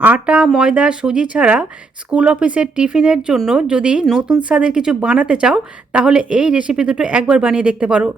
আটা, ময়দা, সুজি ছাড়া স্কুল অফিসের টিফিনের জন্য যদি নতুন স্বাদের কিছু বানাতে চাও, তাহলে এই রেসিপি দুটো একবার বানিয়ে দেখতে পারো।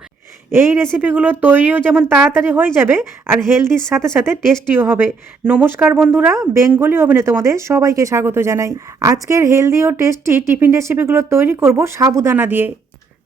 এই রেসিপিগুলো তৈরিও যেমন তাড়াতাড়ি হয়ে যাবে, আর হেলদির সাথে সাথে টেস্টিও হবে। নমস্কার বন্ধুরা, বেঙ্গলি ওভেনে তোমাদের সবাইকে স্বাগত জানাই। আজকের হেলদি ও টেস্টি টিফিন রেসিপিগুলো তৈরি করব সাবুদানা দিয়ে।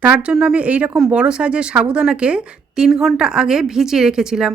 তার জন্য আমি এই রকম বড় সাইজের সাবুদানাকে তিন ঘণ্টা আগে ভিজিয়ে রেখেছিলাম।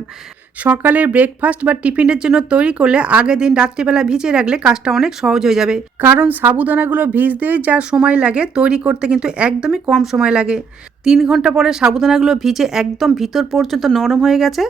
সকালের ব্রেকফাস্ট বা টিফিনের জন্য তৈরি করলে আগের দিন রাত্রিবেলা ভিজিয়ে রাখলে কাজটা অনেক সহজ হয়ে যাবে। কারণ সাবুদানাগুলো ভিজতেই যা সময় লাগে তৈরি করতে কিন্তু একদমই কম সময় লাগে। তিন ঘণ্টা পরে সাবুদানাগুলো ভিজে একদম ভিতর পর্যন্ত নরম হয়ে গেছে।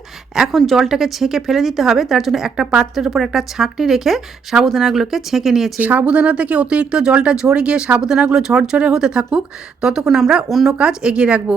এখন জলটাকে ছেঁকে ফেলে দিতে হবে। তার জন্য একটা পাত্রের উপর একটা ছাঁকনি রেখে সাবুদানাগুলোকে ছেঁকে নিয়েছি। সাবুদানা থেকে অতিরিক্ত জলটা ঝরে গিয়ে সাবুদানাগুলো ঝরঝরে হতে থাকুক, ততক্ষণ আমরা অন্য কাজ এগিয়ে রাখব।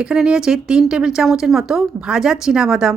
এখানে নিয়েছি তিন টেবিল চামচের মতো ভাজা বাদাম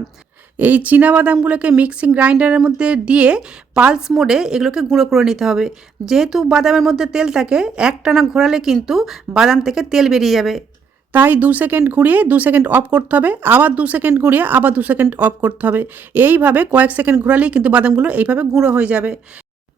এই বাদামগুলোকে মিক্সিং গ্রাইন্ডারের মধ্যে দিয়ে পালস মোডে এগুলোকে গুঁড়ো করে নিতে হবে। যেহেতু বাদামের মধ্যে তেল থাকে, একটানা ঘোরালে কিন্তু বাদাম থেকে তেল বেরিয়ে যাবে। তাই দু সেকেন্ড ঘুরিয়ে দু সেকেন্ড অফ করতে হবে, আবার দু সেকেন্ড ঘুরিয়ে আবার দু সেকেন্ড অফ করতে হবে। এইভাবে কয়েক সেকেন্ড ঘোরালেই কিন্তু বাদামগুলো এইভাবে গুঁড়ো হয়ে যাবে।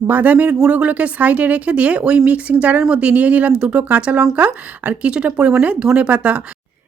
বাদামের গুঁড়োগুলোকে সাইডে রেখে দিয়ে ওই মিক্সিং জারের মধ্যে নিয়ে নিলাম দুটো কাঁচা লঙ্কা আর কিছুটা পরিমাণে ধনে পাতা।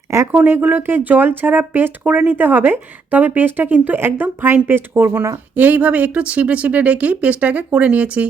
এখন এগুলোকে জল ছাড়া পেস্ট করে নিতে হবে, তবে পেস্টটা কিন্তু একদম ফাইন পেস্ট করব না। এইভাবে একটু ছিবড়ে ছিবড়ে রেখেই পেস্টটাকে করে নিয়েছি।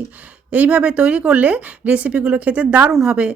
এইভাবে তৈরি করলে রেসিপিগুলো খেতে দারুণ হবে।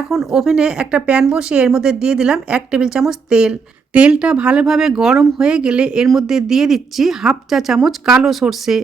এখন ওভেনে একটা প্যান বসিয়ে এর মধ্যে দিয়ে দিলাম এক টেবিল চামচ তেল। তেলটা ভালোভাবে গরম হয়ে গেলে এর মধ্যে দিয়ে দিচ্ছি হাফ চা চামচ কালো সর্ষে,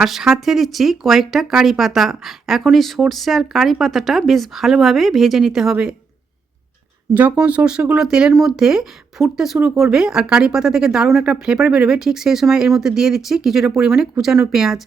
আর সাথে দিচ্ছি কয়েকটা কারি পাতা। এখন এই সর্ষে আর কারি পাতাটা বেশ ভালোভাবে ভেজে নিতে হবে। যখন সর্ষেগুলো তেলের মধ্যে ফুটতে শুরু করবে আর কারি পাতা থেকে দারুণ একটা ফ্লেভার বেরোবে, ঠিক সেই সময় এর মধ্যে দিয়ে দিচ্ছি কিছুটা পরিমাণে কুচানো পেঁয়াজ।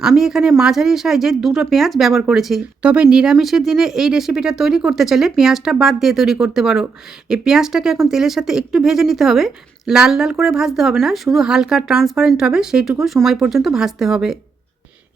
আমি এখানে মাঝারি সাইজের দুটো পেঁয়াজ ব্যবহার করেছি। তবে নিরামিষের দিনে এই রেসিপিটা তৈরি করতে চাইলে পেঁয়াজটা বাদ দিয়ে তৈরি করতে পারো। এই পেঁয়াজটাকে এখন তেলের সাথে একটু ভেজে নিতে হবে। লাল লাল করে ভাজতে হবে না, শুধু হালকা ট্রান্সপারেন্ট হবে, সেইটুকু সময় পর্যন্ত ভাজতে হবে।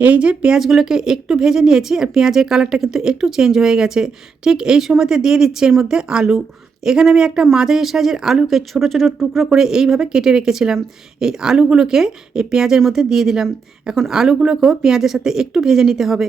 এই যে পেঁয়াজগুলোকে একটু ভেজে নিয়েছি আর পেঁয়াজের কালারটা কিন্তু একটু চেঞ্জ হয়ে গেছে। ঠিক এই সময়তে দিয়ে দিচ্ছি এর মধ্যে আলু। এখানে আমি একটা মাঝারি সাইজের আলুকে ছোট ছোট টুকরো করে এইভাবে কেটে রেখেছিলাম। এই আলুগুলোকে এই পেঁয়াজের মধ্যে দিয়ে দিলাম। এখন আলুগুলোকেও পেঁয়াজের সাথে একটু ভেজে নিতে হবে।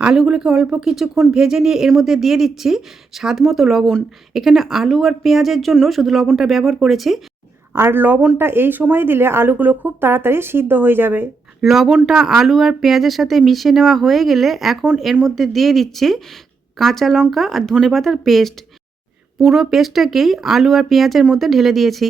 আলুগুলোকে অল্প কিছুক্ষণ ভেজে নিয়ে এর মধ্যে দিয়ে দিচ্ছি স্বাদ মতো লবণ। এখানে আলু আর পেঁয়াজের জন্য শুধু লবণটা ব্যবহার করেছি। আর লবণটা এই সময় দিলে আলুগুলো খুব তাড়াতাড়ি সিদ্ধ হয়ে যাবে। লবণটা, আলু আর পেঁয়াজের সাথে মিশিয়ে নেওয়া হয়ে গেলে এখন এর মধ্যে দিয়ে দিচ্ছি কাঁচা লঙ্কা আর ধনেপাতার পেস্ট। পুরো পেস্টটাকেই আলু আর পেঁয়াজের মধ্যে ঢেলে দিয়েছি।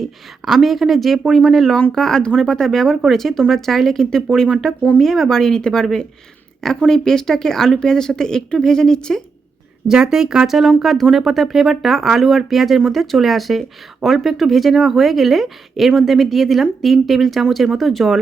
আমি এখানে যে পরিমাণে লঙ্কা আর ধনেপাতা ব্যবহার করেছি, তোমরা চাইলে কিন্তু পরিমাণটা কমিয়ে বা বাড়িয়ে নিতে পারবে। এখন এই পেস্টটাকে আলু পেঁয়াজের সাথে একটু ভেজে নিচ্ছে, যাতে এই কাঁচা লঙ্কা ধনে পাতার ফ্লেভারটা আলু আর পেঁয়াজের মধ্যে চলে আসে। অল্প একটু ভেজে নেওয়া হয়ে গেলে এর মধ্যে আমি দিয়ে দিলাম তিন টেবিল চামচের মতো জল।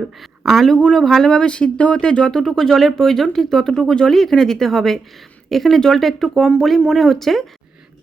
আলুগুলো ভালোভাবে সিদ্ধ হতে যতটুকু জলের প্রয়োজন, ঠিক ততটুকু জলই এখানে দিতে হবে। এখানে জলটা একটু কম বলেই মনে হচ্ছে,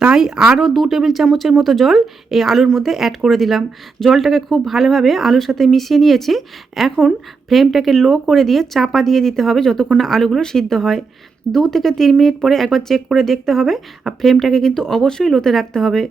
তাই আরও দু টেবিল চামচের মতো জল এই আলুর মধ্যে অ্যাড করে দিলাম। জলটাকে খুব ভালোভাবে আলুর সাথে মিশিয়ে নিয়েছি। এখন ফ্লেমটাকে লো করে দিয়ে চাপা দিয়ে দিতে হবে যতক্ষণ না আলুগুলো সিদ্ধ হয়। দু থেকে তিন মিনিট পরে একবার চেক করে দেখতে হবে, আর ফ্লেমটাকে কিন্তু অবশ্যই লোতে রাখতে হবে।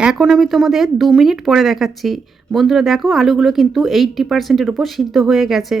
এখন আমি তোমাদের দু মিনিট পরে দেখাচ্ছি। বন্ধুরা দেখো, আলুগুলো কিন্তু এইট্টি পার্সেন্টের উপর সিদ্ধ হয়ে গেছে।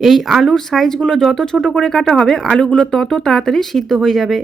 এই আলুর সাইজগুলো যত ছোট করে কাটা হবে, আলুগুলো তত তাড়াতাড়ি সিদ্ধ হয়ে যাবে।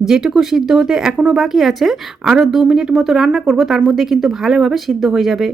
যেটুকু সিদ্ধ হতে এখনও বাকি আছে আরও দু মিনিট মতো রান্না করব, তার মধ্যে কিন্তু ভালোভাবে সিদ্ধ হয়ে যাবে।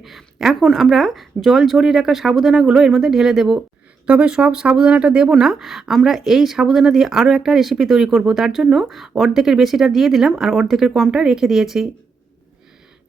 এখন আমরা জল ঝরিয়ে রাখা সাবুদানাগুলো এর মধ্যে ঢেলে দেবো। তবে সব সাবুদানাটা দেবো না, আমরা এই সাবুদানা দিয়ে আরও একটা রেসিপি তৈরি করব। তার জন্য অর্ধেকের বেশিটা দিয়ে দিলাম আর অর্ধেকের কমটা রেখে দিয়েছি।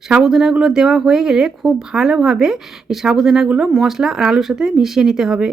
সাবুদানাগুলো দেওয়া হয়ে গেলে খুব ভালোভাবে এই সাবুদানাগুলো মশলা আর আলুর সাথে মিশিয়ে নিতে হবে।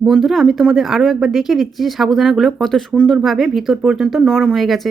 বন্ধুরা, আমি তোমাদের আরও একবার দেখিয়ে দিচ্ছি যে সাবুদানাগুলো কত সুন্দরভাবে ভিতর পর্যন্ত নরম হয়ে গেছে।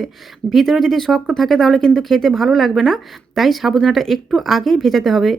ভিতরে যদি শক্ত থাকে তাহলে কিন্তু খেতে ভালো লাগবে না, তাই সাবুদানাটা একটু আগেই ভেজাতে হবে।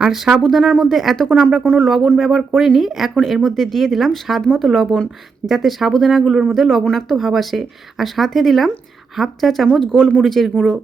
আর সাবুদানার মধ্যে এতক্ষণ আমরা কোনো লবণ ব্যবহার করিনি, এখন এর মধ্যে দিয়ে দিলাম স্বাদ মতো লবণ, যাতে সাবুদানাগুলোর মধ্যে লবণাক্ত ভাব আসে। আর সাথে দিলাম হাফ চা চামচ গোলমরিচের গুঁড়ো।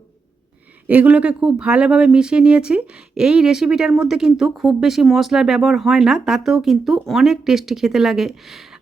এগুলোকে খুব ভালোভাবে মিশিয়ে নিয়েছি। এই রেসিপিটার মধ্যে কিন্তু খুব বেশি মশলার ব্যবহার হয় না, তাতেও কিন্তু অনেক টেস্টি খেতে লাগে।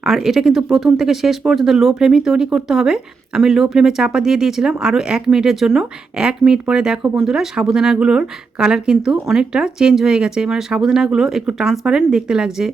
আর এটা কিন্তু প্রথম থেকে শেষ পর্যন্ত লো ফ্লেমেই তৈরি করতে হবে। আমি লো ফ্লেমে চাপা দিয়ে দিয়েছিলাম আরও এক মিনিটের জন্য। এক মিনিট পরে দেখো বন্ধুরা, সাবুদানাগুলোর কালার কিন্তু অনেকটা চেঞ্জ হয়ে গেছে। মানে সাবুদানাগুলো একটু ট্রান্সপারেন্ট দেখতে লাগছে।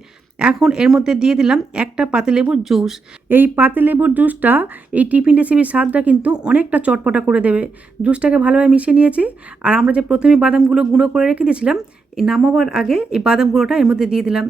এখন এর মধ্যে দিয়ে দিলাম একটা পাতিলেবুর জুস। এই পাতিলেবুর জুসটা, এই টিফিন রেসিপির স্বাদটা কিন্তু অনেকটা চটপটা করে দেবে। জুসটাকে ভালোভাবে মিশিয়ে নিয়েছি। আর আমরা যে প্রথমে বাদামগুলো গুঁড়ো করে রেখে দিয়েছিলাম, এই নামাবার আগে এই বাদাম গুঁড়োটা এর মধ্যে দিয়ে দিলাম।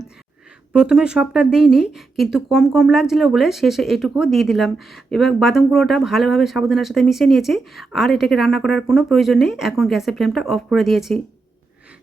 প্রথমে সবটা দিইনি, কিন্তু কম কম লাগছিল বলে শেষে এটুকুও দিয়ে দিলাম। এবার বাদাম গুঁড়োটা ভালোভাবে সাবধানের সাথে মিশিয়ে নিয়েছি। আর এটাকে রান্না করার কোনো প্রয়োজন নেই, এখন গ্যাসের ফ্লেমটা অফ করে দিয়েছি।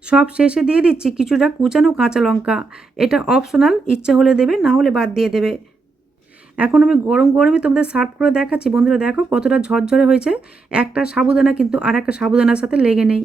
সব শেষে দিয়ে দিচ্ছি কিছুটা কুচানো কাঁচা লঙ্কা। এটা অপশনাল ইচ্ছে হলে দেবে, না হলে বাদ দিয়ে দেবে। এখন আমি গরম গরমে তোমাদের সার্ভ করে দেখাচ্ছি। বন্ধুরা, দেখো কতটা ঝরঝরে হয়েছে। একটা সাবুদানা কিন্তু আর একটা সাবুদানার সাথে লেগে নেই।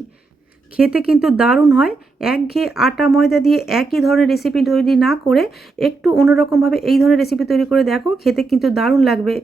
খেতে কিন্তু দারুণ হয়। একঘেয়ে আটা ময়দা দিয়ে একই ধরনের রেসিপি তৈরি না করে একটু অন্যরকমভাবে এই ধরনের রেসিপি তৈরি করে দেখো, খেতে কিন্তু দারুণ লাগবে।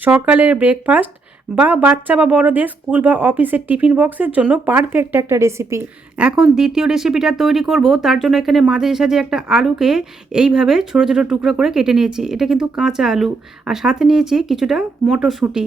সকালের ব্রেকফাস্ট বা বাচ্চা বা বড়দের স্কুল বা অফিসের টিফিন বক্সের জন্য পারফেক্ট একটা রেসিপি এখন দ্বিতীয় রেসিপিটা তৈরি করব, তার জন্য এখানে মাঝে সাজে একটা আলুকে এইভাবে ছোটো ছোটো টুকরো করে কেটে নিয়েছি। এটা কিন্তু কাঁচা আলু। আর সাথে নিয়েছি কিছুটা মটরশুঁটি।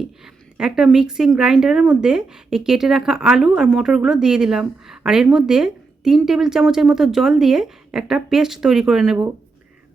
একটা মিক্সিং গ্রাইন্ডারের মধ্যে এই কেটে রাখা আলু আর মটরগুলো দিয়ে দিলাম। আর এর মধ্যে তিন টেবিল চামচের মতো জল দিয়ে একটা পেস্ট তৈরি করে নেব।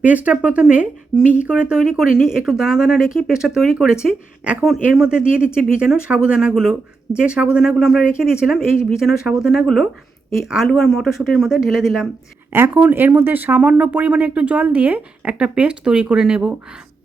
পেস্টটা প্রথমে মিহি করে তৈরি করিনি, একটু দানা দানা রেখে পেস্টটা তৈরি করেছি। এখন এর মধ্যে দিয়ে দিচ্ছি ভিজানো সাবুদানাগুলো। যে সাবুদানাগুলো আমরা রেখে দিয়েছিলাম, এই ভিজানো সাবুদানাগুলো এই আলু আর মটরশুঁটির মধ্যে ঢেলে দিলাম। এখন এর মধ্যে সামান্য পরিমাণে একটু জল দিয়ে একটা পেস্ট তৈরি করে নেব।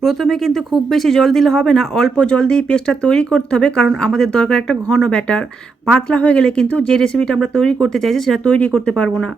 প্রথমে কিন্তু খুব বেশি জল দিলে হবে না, অল্প জল দিয়ে পেস্টটা তৈরি করতে হবে, কারণ আমাদের দরকার একটা ঘন ব্যাটার। পাতলা হয়ে গেলে কিন্তু যে রেসিপিটা আমরা তৈরি করতে চাইছি, সেটা তৈরি করতে পারব না।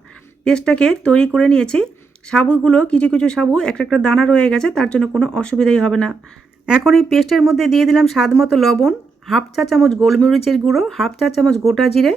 পেস্টটাকে তৈরি করে নিয়েছি। সাবুগুলো কিছু কিছু সাবু একটা একটা দানা রয়ে গেছে, তার জন্য কোনো অসুবিধাই হবে না। এখন এই পেস্টের মধ্যে দিয়ে দিলাম স্বাদ মতো লবণ, হাফ চা চামচ গোলমরিচের গুঁড়ো, হাফ চা চামচ গোটা জিরে,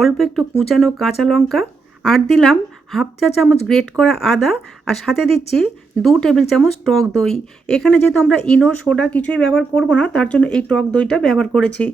অল্প একটু কুচানো কাঁচা লঙ্কা, আর দিলাম হাফ চা চামচ গ্রেট করা আদা, আর সাথে দিচ্ছি দু টেবিল চামচ টক দই। এখানে যেহেতু আমরা ইনো, সোডা কিছুই ব্যবহার করব না, তার জন্য এই টক দইটা ব্যবহার করেছি।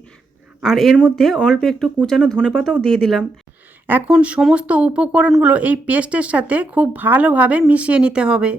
আর এর মধ্যে অল্প একটু কুচানো ধনেপাতাও দিয়ে দিলাম। এখন সমস্ত উপকরণগুলো এই পেস্টের সাথে খুব ভালোভাবে মিশিয়ে নিতে হবে।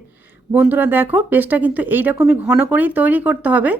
বন্ধুরা দেখো, পেস্টটা কিন্তু এইরকমই ঘন করেই তৈরি করতে হবে।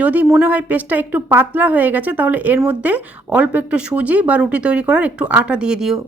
যদি মনে হয় পেস্টটা একটু পাতলা হয়ে গেছে, তাহলে এর মধ্যে অল্প একটু সুজি বা রুটি তৈরি করার একটু আটা দিয়ে দিও।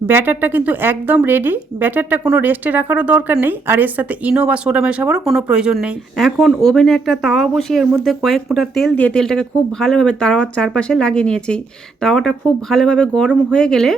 ব্যাটারটা কিন্তু একদম রেডি ব্যাটারটা কোনো রেস্টে রাখারও দরকার নেই, আর এর সাথে ইনো বা সোডা মেশাবারও কোনো প্রয়োজন নেই। এখন ওভেনে একটা তাওয়া বসিয়ে এর মধ্যে কয়েক ফোঁটা তেল দিয়ে তেলটাকে খুব ভালোভাবে তাওয়ার চারপাশে লাগিয়ে নিয়েছি। তাওয়াটা খুব ভালোভাবে গরম হয়ে গেলে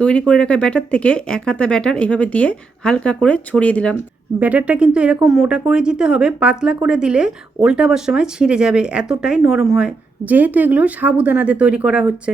তৈরি করে রাখা ব্যাটার থেকে এক হাতা ব্যাটার এইভাবে দিয়ে হালকা করে ছড়িয়ে দিলাম। ব্যাটারটা কিন্তু এরকম মোটা করে দিতে হবে, পাতলা করে দিলে ওল্টাবার সময় ছিঁড়ে যাবে, এতটাই নরম হয়। যেহেতু এগুলো সাবুদানাতে তৈরি করা হচ্ছে।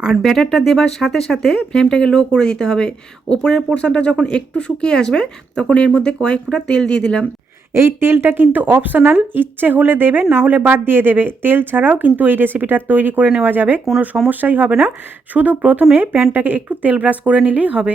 আর ব্যাটারটা দেবার সাথে সাথে ফ্লেমটাকে লো করে দিতে হবে। ওপরের পোর্শনটা যখন একটু শুকিয়ে আসবে, তখন এর মধ্যে কয়েক ফোঁটা তেল দিয়ে দিলাম। এই তেলটা কিন্তু অপশনাল, ইচ্ছে হলে দেবে, না হলে বাদ দিয়ে দেবে। তেল ছাড়াও কিন্তু এই রেসিপিটা তৈরি করে নেওয়া যাবে, কোনো সমস্যাই হবে না। শুধু প্রথমে প্যানটাকে একটু তেল ব্রাশ করে নিলেই হবে।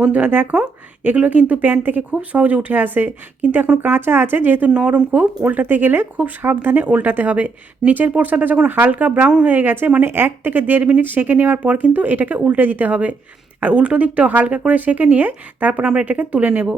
বন্ধুরা দেখো, এগুলো কিন্তু প্যান থেকে খুব সহজে উঠে আসে। কিন্তু এখন কাঁচা আছে, যেহেতু নরম খুব উল্টাতে গেলে খুব সাবধানে উল্টাতে হবে। নিচের পোর্শনটা যখন হালকা ব্রাউন হয়ে গেছে মানে এক থেকে দেড় মিনিট সেঁকে নেওয়ার পর কিন্তু এটাকে উল্টে দিতে হবে। আর উল্টো দিকটাও হালকা করে সেঁকে নিয়ে তারপর আমরা এটাকে তুলে নেব।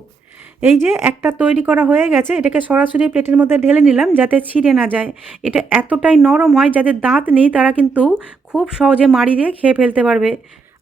এই যে একটা তৈরি করা হয়ে গেছে, এটাকে সরাসরি প্লেটের মধ্যে ঢেলে নিলাম যাতে ছিঁড়ে না যায়। এটা এতটাই নরম হয়, যাদের দাঁত নেই তারা কিন্তু খুব সহজে মাড়ি দিয়ে খেয়ে ফেলতে পারবে।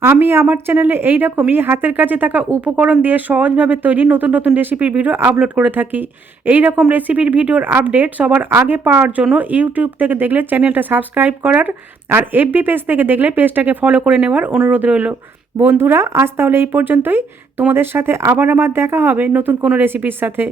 আমি আমার চ্যানেলে এই রকমই হাতের কাছে থাকা উপকরণ দিয়ে সহজভাবে তৈরি নতুন নতুন রেসিপির ভিডিও আপলোড করে থাকি। এই রকম রেসিপির ভিডিওর আপডেট সবার আগে পাওয়ার জন্য ইউটিউব থেকে দেখলে চ্যানেলটা সাবস্ক্রাইব করার আর এফবি পেজ থেকে দেখলে পেজটাকে ফলো করে নেওয়ার অনুরোধ রইল। বন্ধুরা, আজ তাহলে এই পর্যন্তই। তোমাদের সাথে আবার আমার দেখা হবে নতুন কোনো রেসিপির সাথে।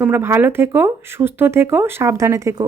তোমরা ভালো থেকো, সুস্থ থেকো, সাবধানে থেকো।